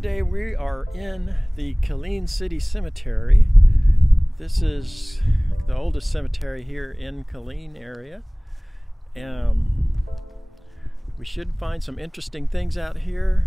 today we are in the Killeen City Cemetery. This is the oldest cemetery here in Killeen area. Um, we should find some interesting things out here.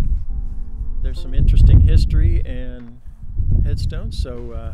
There's some interesting history and headstones, so uh,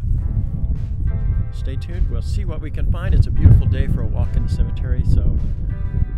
stay tuned. We'll see what we can find. It's a beautiful day for a walk in the cemetery, so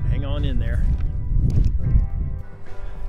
hang on in there.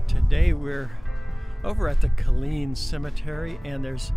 Today we're over at the Killeen Cemetery, and there's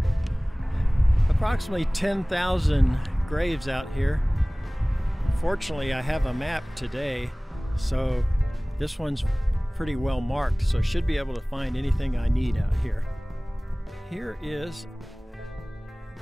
approximately 10,000 graves out here. Fortunately, I have a map today, so this one's pretty well marked, so I should be able to find anything I need out here. Here is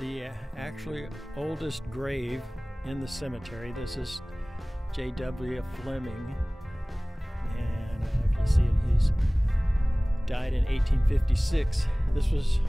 the actually oldest grave in the cemetery. This is J.W. Fleming, and if you see it, he's died in 1856. This was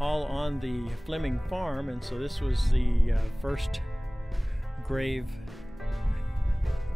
all on the Fleming farm, and so this was the uh, first grave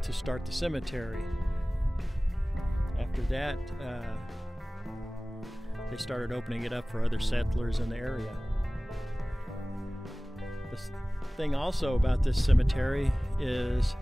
to start the cemetery. After that, uh, they started opening it up for other settlers in the area. The thing also about this cemetery is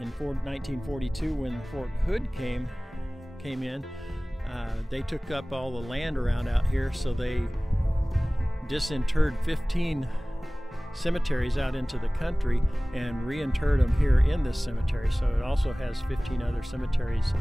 in 1942 when Fort Hood came, came in, uh, they took up all the land around out here, so they disinterred 15 cemeteries out into the country and reinterred them here in this cemetery. So it also has 15 other cemeteries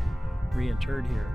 reinterred here.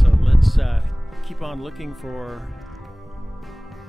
So let's uh, keep on looking for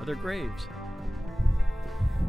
other graves.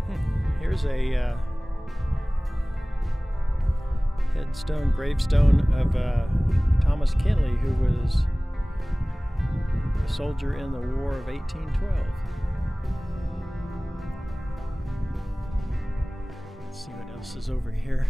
Hmm. Here's a uh, headstone, gravestone of uh, Thomas Kinley, who was a soldier in the War of 1812. Let's see what else is over here.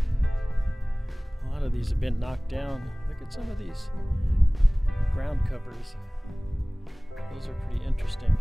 A lot of these have been knocked down. Look at some of these ground covers. Those are pretty interesting.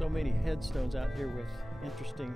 So many headstones out here with interesting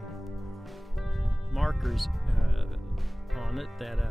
markers uh, on it that uh,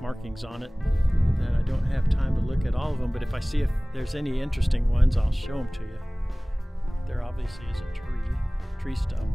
markings on it that I don't have time to look at all of them but if I see if there's any interesting ones I'll show them to you. There obviously is a tree tree stump.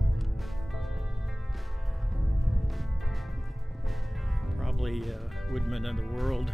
Probably uh, woodmen in the world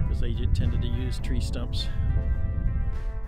because they tended to use tree stumps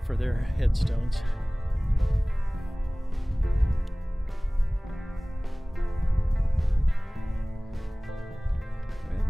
for their headstones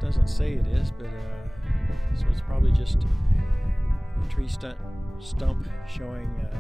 doesn't say it is, but uh, so it's probably just a tree stump, stump showing uh,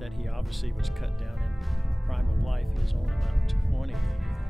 that he obviously was cut down in prime of life. He was only about 20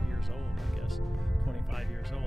years old, I guess, 25 years old.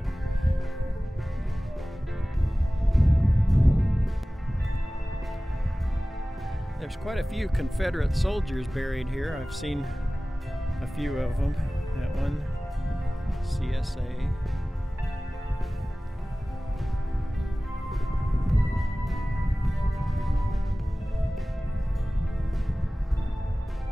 There's quite a few Confederate soldiers buried here. I've seen a few of them. That one, CSA,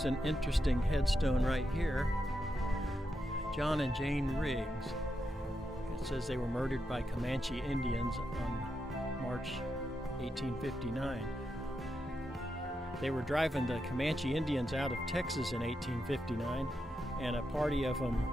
Here's an interesting headstone right here. John and Jane Riggs. It says they were murdered by Comanche Indians on March 1859. They were driving the Comanche Indians out of Texas in 1859, and a party of them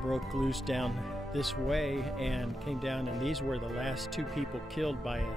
broke loose down this way and came down, and these were the last two people killed by a,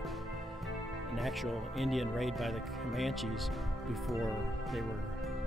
an actual Indian raid by the Comanches before they were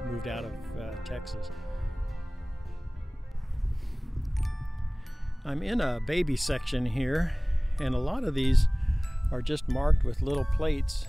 moved out of uh, Texas. I'm in a baby section here, and a lot of these are just marked with little plates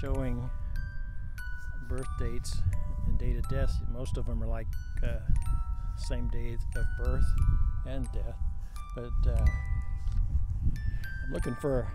showing birth dates and date of death. Most of them are like uh, same day of birth and death, but uh, I'm looking for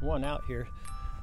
one out here,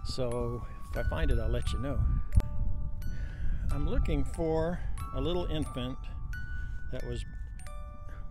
so if I find it, I'll let you know. I'm looking for a little infant that was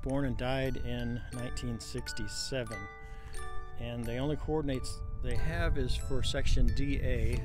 born and died in 1967. And the only coordinates they have is for section DA,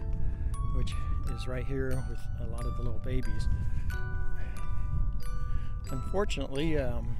which is right here with a lot of the little babies. Unfortunately, um,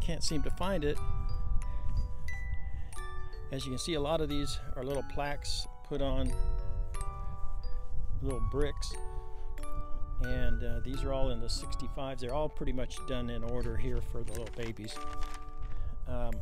can't seem to find it. As you can see, a lot of these are little plaques put on little bricks. And uh, these are all in the 65s. They're all pretty much done in order here for the little babies. Um,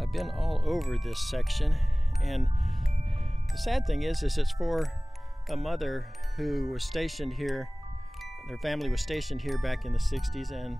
I've been all over this section, and the sad thing is, is it's for a mother who was stationed here. Their family was stationed here back in the 60s, and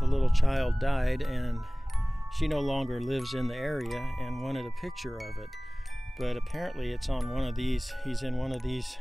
the little child died, and she no longer lives in the area and wanted a picture of it. But apparently, it's on one of these. He's in one of these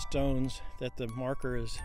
stones that the marker has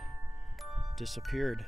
disappeared.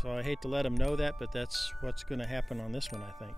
So I hate to let him know that, but that's what's going to happen on this one, I think.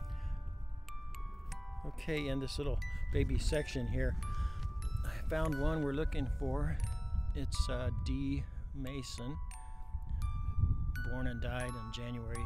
Okay, in this little baby section here, I found one we're looking for. It's uh, D. Mason, born and died in January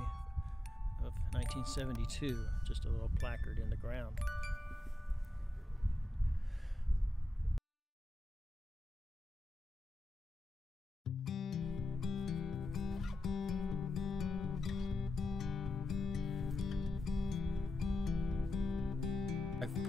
of 1972. Just a little placard in the ground.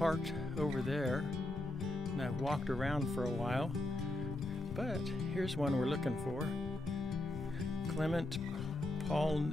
Parked over there and I've walked around for a while, but here's one we're looking for Clement Paul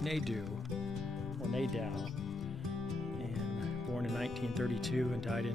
Nadeau, or Nadeau, born in 1932 and died in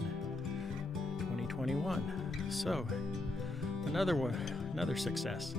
2021. So, another one, another success.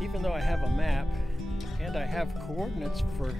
Even though I have a map and I have coordinates for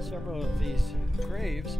several of these graves,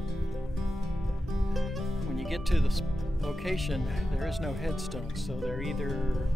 when you get to the location, there is no headstone. So they're either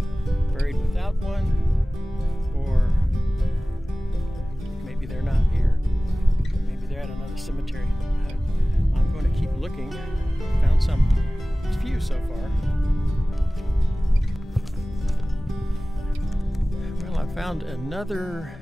buried without one or maybe they're not here. Maybe they're at another cemetery. I'm going to keep looking. Found some few so far. Found another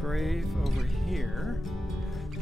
grave over here.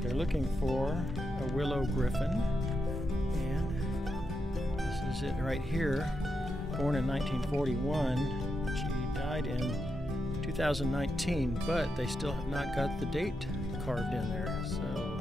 They're looking for a willow griffin. And this is it right here. Born in 1941. She died in 2019, but they still have not got the date carved in there. So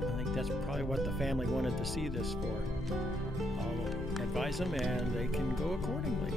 I think that's probably what the family wanted to see this for. I'll advise them and they can go accordingly.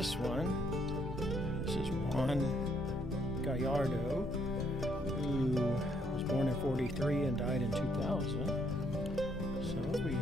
This one. This is Juan Gallardo, who was born in 43 and died in 2000. So we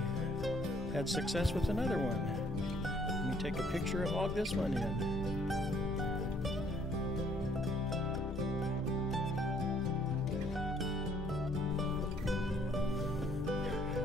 had success with another one. Let me take a picture and log this one in.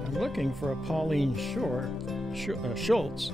I'm looking for a Pauline Short, uh, Schultz,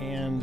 and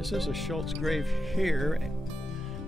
this is a Schultz grave here,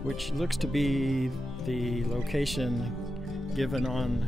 which looks to be the location given on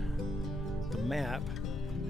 the map.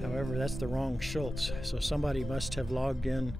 However, that's the wrong Schultz, so somebody must have logged in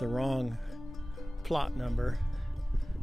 the wrong plot number.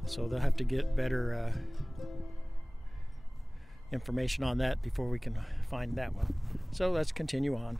So they'll have to get better uh, information on that before we can find that one. So let's continue on.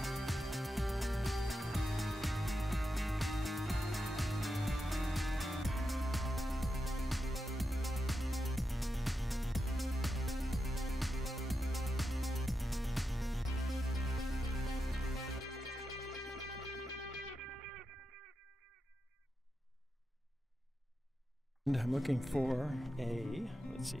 I'm looking for a, let's see,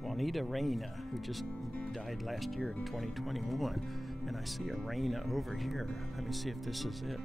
Juanita Reyna, who just died last year in 2021. And I see a Reyna over here. Let me see if this is it.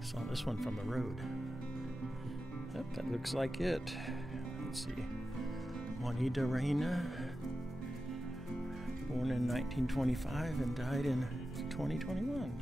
I saw this one from the road. Yep, that looks like it. Let's see. Juanita Reyna, born in 1925 and died in 2021.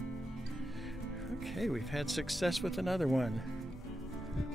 Okay, we've had success with another one.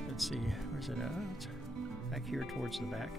Let's see, where's it at? Back here towards the back.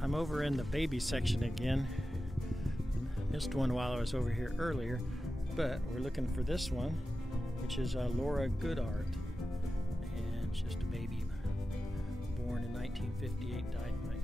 I'm over in the baby section again. Missed one while I was over here earlier, but we're looking for this one, which is uh, Laura Goodart. And it's just a baby born in 1958, died in 1958. So we'll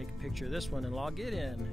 take a picture of this one and log it in.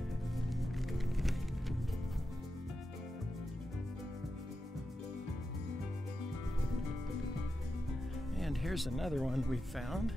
And here's another one we found.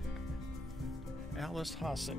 Alice Hossack.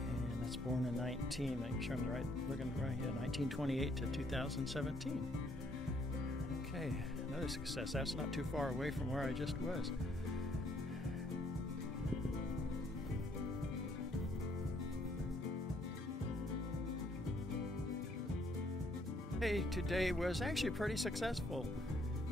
And that's born in 19, make sure I'm the right, looking right here, 1928 to 2017. Okay, another success. That's not too far away from where I just was. Hey, today was actually pretty successful.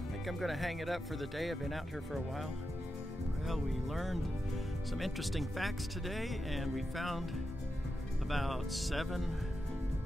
I think I'm going to hang it up for the day. I've been out here for a while. Well, we learned some interesting facts today, and we found about seven,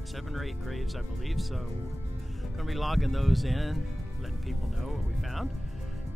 seven or eight graves, I believe. So, I'm going to be logging those in, letting people know what we found.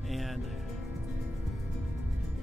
And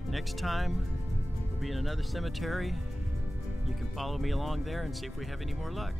next time, we'll be in another cemetery. You can follow me along there and see if we have any more luck.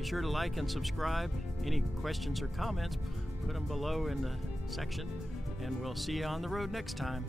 Be sure to like and subscribe. Any questions or comments, put them below in the section, and we'll see you on the road next time.